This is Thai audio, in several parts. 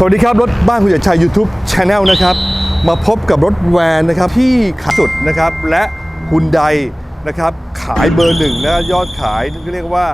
สวัสดีครับ รถบ้านคุณใหญ่ชัย YouTube Channel นะครับ มาพบกับรถแวนนะครับที่ขายสุดนะครับ และฮุนไดนะครับ ขายเบอร์หนึ่งนะยอดขายเรียกว่า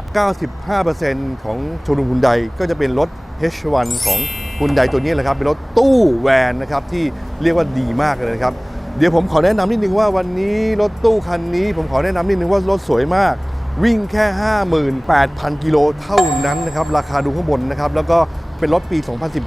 95%ของโชว์รูมฮุนไดก็จะเป็นรถ H1 ของฮุนไดตัวนี้แหละครับ เป็นรถตู้แวนนะครับ ที่เรียกว่าดีมากเลยนะครับ เดี๋ยวผมขอแนะนำนิดนึงว่าวันนี้รถตู้คันนี้ ผมขอแนะนำนิดนึงว่ารถสวยมากวิ่งแค่ 58,000 กิโลเท่านั้นนะครับ ราคาดูข้างบนนะครับ แล้วก็ เป็นรถปี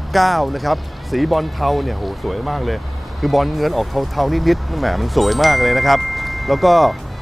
2019 นะครับ สีบอลเทาเนี่ยโหสวยมากเลย คือบอลเงินออกเทาๆนิดๆแหมมันสวยมากเลยนะครับ แล้วก็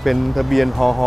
เป็นทะเบียนฮอฮ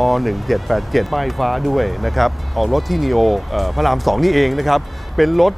1787 ป้ายฟ้าด้วยนะครับ ออกรถที่นีโออพระราม 2 นี่เองนะครับ เป็นรถ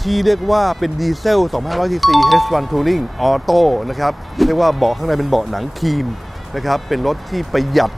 ที่เรียกว่าเป็นดีเซล 2,500 cc H1 Touring Auto นะครับ เรียกว่าเบาะข้างในเป็นเบาะหนังครีมนะครับ เป็นรถที่ประหยัด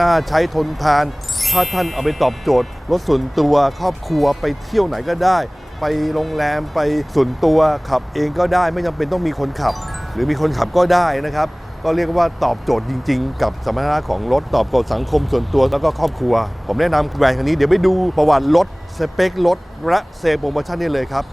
น่าใช้ทนทาน ถ้าท่านเอาไปตอบโจทย์ รถส่วนตัวครอบครัวไปเที่ยวไหนก็ได้ ไปโรงแรมไปส่วนตัวขับเองก็ได้ไม่จำเป็นต้องมีคนขับ หรือมีคนขับก็ได้นะครับ ก็เรียกว่าตอบโจทย์จริง ๆ กับสมรรถนะของรถตอบโจทย์สังคมส่วนตัวแล้วก็ครอบครัว ผมแนะนำแบรนด์คันนี้เดี๋ยวไปดูประวัติรถสเปครถและเซลโปรโมชั่นนี่เลยครับ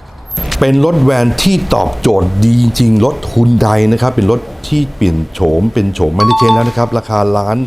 เป็นรถแวนที่ตอบโจทย์ดีจริงรถฮุนไดนะครับ เป็นรถที่เปลี่ยนโฉมเป็นโฉมไม่ได้เชนแล้วนะครับ ราคาล้าน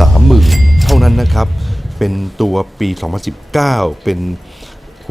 สามหมื่นเท่านั้นนะครับ เป็นตัวปี 2019 เป็น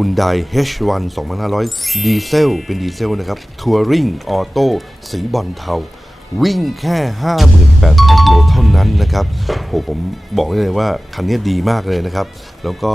Hyundai H1 2500 ดีเซล เป็นดีเซลนะครับทัวริงออโต้สีบอลเทา วิ่งแค่ 58,000กิโลเท่านั้นนะครับโหผมบอกได้เลยว่า คันนี้ดีมากเลยนะครับ แล้วก็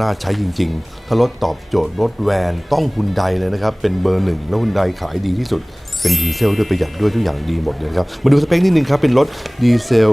น่าใช้จริง ๆ ถ้ารถตอบโจทย์รถแวนต้องฮุนไดเลยนะครับ เป็นเบอร์หนึ่งแล้วฮุนไดขายดีที่สุด เป็นดีเซลด้วยประหยัดด้วยทุกอย่างดีหมดเลยครับ มาดูสเปคนิดนึงครับ เป็นรถดีเซล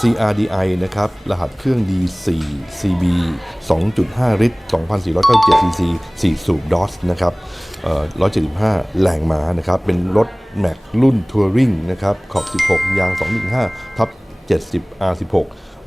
CRDI นะครับ รหัสเครื่อง D4 CB 2.5 ลิตร 2,497 cc 4 สูบดอสนะครับเอ่อ175 แรงม้านะครับ เป็นรถแม็กรุ่นทัวริงนะครับ ขอบ 16 ยาง 215 ทับ 70 R16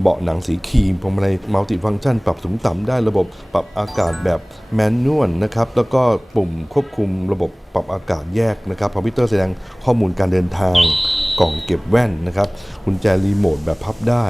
เบาะหนังสีครีมพวงมาลัยมัลติฟังก์ชัน ปรับสูงต่ำได้ระบบปรับอากาศแบบแมนนวลนะครับแล้วก็ปุ่มควบคุมระบบปรับอากาศแยกนะครับคอมพิวเตอร์แสดงข้อมูลการเดินทางกล่องเก็บแว่นนะครับกุญแจรีโมทแบบพับได้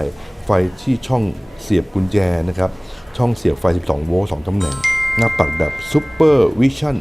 ไฟที่ช่องเสียบกุญแจนะครับช่องเสียบไฟ 12 โวลต์ 2 ตำแหน่ง หน้าปัดแบบ Super Vision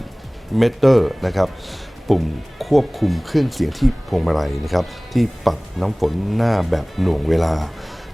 Meter นะครับปุ่มควบคุมเครื่องเสียงที่พวงมาลัยนะครับที่ปรับน้ำฝนหน้าแบบหน่วงเวลา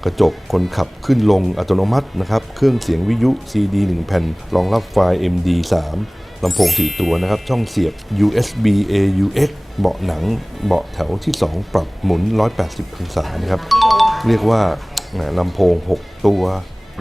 กระจกคนขับขึ้นลงอัตโนมัตินะครับเครื่องเสียงวิทยุ CD 1 แผ่น รองรับไฟล์ MD 3ลำโพง 4 ตัวนะครับ ช่องเสียบ USB AUX เบาะหนังเบาะแถวที่ 2 ปรับหมุน 180 องศานะครับ เรียกว่าลำโพง 6 ตัว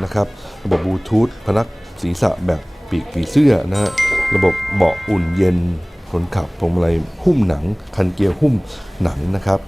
นะครับ ระบบบลูทูธพนักศีรษะแบบปีกผีเสื้อนะฮะระบบเบาะอุ่นเย็นคนขับพวงมาลัยหุ้มหนัง คันเกียร์หุ้มหนังนะครับ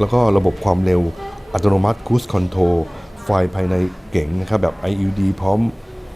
แล้วก็ระบบความเร็ว อัตโนมัติคู i คอนโทรไฟภายในเก๋งนะครับแบบ IUD พร้อม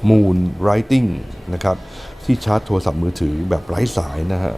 Moon Writing นะครับที่ชาร์จโทรศัพท์มือถือแบบไร้สายนะฮะ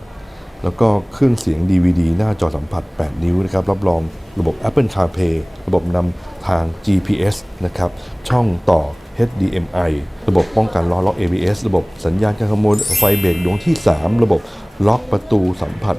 แล้วก็เครื่องเสียง DVD หน้าจอสัมผัส 8 นิ้วนะครับ รับรองระบบ Apple CarPlay ระบบนำทาง GPS นะครับ ช่องต่อ HDMI ระบบป้องกันล้อล็อก ABS ระบบสัญญาณการขโมยไฟเบรกดวงที่ 3 ระบบล็อกประตูสัมผัส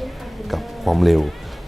กับความเร็ว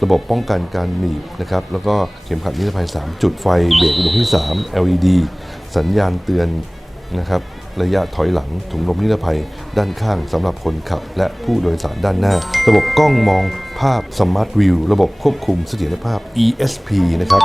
ระบบป้องกันการหนีบนะครับแล้วก็เข็มขัดนิรภัย 3 จุดไฟเบรกดวงที่ 3 LED สัญญาณเตือนนะครับระยะถอยหลังถุงลมนิรภัยด้านข้างสำหรับคนขับ และผู้โดยสารด้านหน้า ระบบกล้องมองภาพ Smart View ระบบควบคุมเสถียรภาพ ESP นะครับ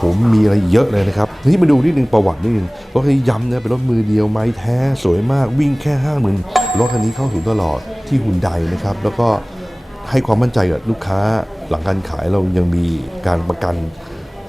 ผมมีอะไรเยอะเลยนะครับ นี่มาดูนิดนึงประวัตินิดนึงรถคันนี้ย้ำนะเป็นรถมือเดียวไม้แท้สวยมากวิ่งแค่ห้าหมื่นรถคันนี้เข้าสู่ตลอดที่หุ่นใดนะครับ แล้วก็ ให้ความมั่นใจกับลูกค้าหลังการขายเรายังมีการประกัน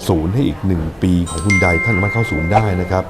ศูนย์ให้อีก 1 ปีของหุ่นใดท่านสามารถเข้าศูนย์ได้นะครับ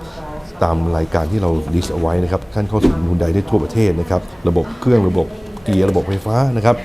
ตามรายการที่เราลิสต์เอาไว้นะครับท่านเข้าศูนย์หุ่นใดได้ทั่วประเทศนะครับ ระบบเครื่องระบบเกียร์ระบบไฟฟ้านะครับ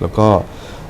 แล้วก็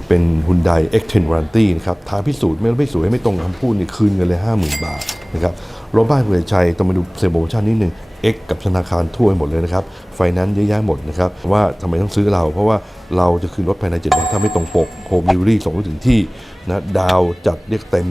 เป็น Hyundai X10 Warranty นะครับท้าพิสูจน์ไม่ไม่สวยไม่ตรงคำพูดนี่คืนเงินเลย 50,000 บาทนะครับรถบ้านคุณชัยต้องมาดูเซลล์โปรโมชั่นนิดนึง X กับธนาคารทั่วไปหมดเลยนะครับไฟนั้นเยอะแยะหมดนะครับว่าทำไมต้องซื้อเรา เพราะว่าเราจะคืนรถภายใน 7 วันถ้าไม่ตรงปกโฮม d ิ l รี่ส่งรถถึงที่นะดาวจัดเรียกเต็ม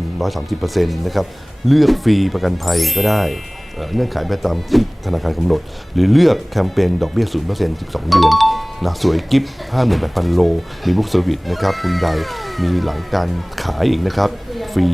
130%นะครับเลือกฟรีประกันภัยก็ได้เอ่องื่อนไขไปตามที่ธนาคารกำหนด หรือเลือกแคมเปญดอกเบี้ย 0% 12 เดือนนะสวยกิฟต์58,000 โล มีบุ๊กเซอร์วิสนะครับคุณใดมีหลังการขายอีกนะครับ ฟรี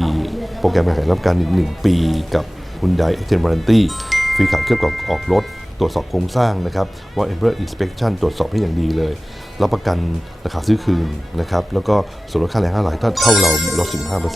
โปรแกรมการขายรับประกันอีก 1 ปีกับคุณใด e x t e n Warranty ฟรี ขับเครื่องกับออกรถ ตรวจสอบโครงสร้างนะครับว่า Emperor Inspection ตรวจสอบให้อย่างดีเลย รับประกันราคาซื้อคืนนะครับแล้วก็ส่วนลดค่าแรงค่าไหลถ้าเข้าเราลด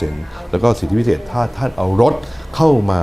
15%แล้วก็สิทธิพิเศษถ้าท่านเอารถเข้ามา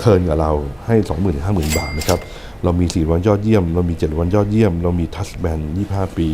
เทิร์นกับเราให้ 20,000ถึง50,000 บาทนะครับ เรามี 4 วันยอดเยี่ยม เรามี 7 วันยอดเยี่ยม เรามีทัชแบน25 ปี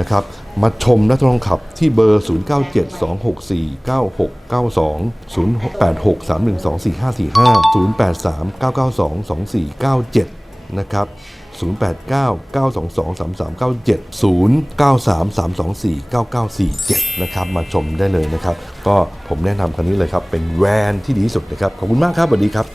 นะครับ มาชมนักทดลองขับที่เบอร์ 0972649693 086-312-4545 083-992-2497 นะครับ089-922-3397นะครับ มาชมได้เลยนะครับ ก็ผมแนะนำคันนี้เลยครับ เป็นแวนที่ดีที่สุดนะครับ ขอบคุณมากครับ สวัสดีครับ